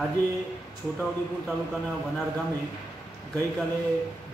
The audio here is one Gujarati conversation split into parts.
આજે છોટાઉદેપુર તાલુકાના વનાર ગામે ગઈકાલે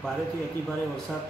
ભારેથી અતિભારે વરસાદ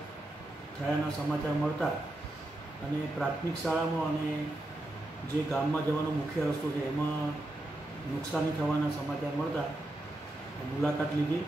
થયાના સમાચાર મળતા અને પ્રાથમિક શાળામાં અને જે ગામમાં જવાનો મુખ્ય રસ્તો છે એમાં નુકસાની થવાના સમાચાર મળતા મુલાકાત લીધી.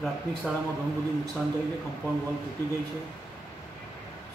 પ્રાથમિક શાળામાં ઘણું બધું નુકસાન થયું છે, કમ્પાઉન્ડ વોલ તૂટી ગઈ છે.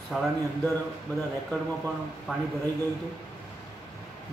શાળાની અંદર બધા રેકર્ડમાં પણ પાણી ભરાઈ ગયું હતું.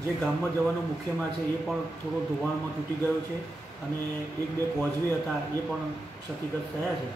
જે ગામમાં જવાનો મુખ્ય માર્ગ છે, એ પણ થોડો ધોવાણમાં તૂટી ગયો છે અને એક બે કોઝવે હતા, એ પણ ક્ષતિગ્રસ્ત થયા છે.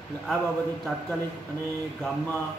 એટલે આ બાબતે તાત્કાલિક અને ગામમાં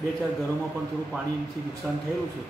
બે ચાર ઘરોમાં પણ થોડું પાણીથી નુકસાન થયેલું છે.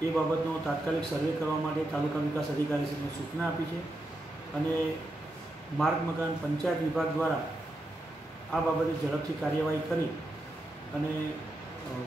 એ બાબતનો તાત્કાલિક સર્વે કરવા માટે તાલુકા વિકાસ અધિકારીશ્રીને સૂચના આપી છે અને માર્ગ મકાન પંચાયત વિભાગ દ્વારા આ બાબતે ઝડપથી કાર્યવાહી કરી અને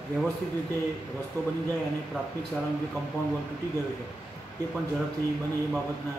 વ્યવસ્થિત રીતે રસ્તો બની જાય અને પ્રાથમિક શાળાનું જે કમ્પાઉન્ડ વોલ તૂટી ગયો છે, એ પણ ઝડપથી બને એ બાબતના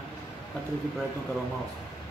ખાતરીથી પ્રયત્નો કરવામાં આવશે.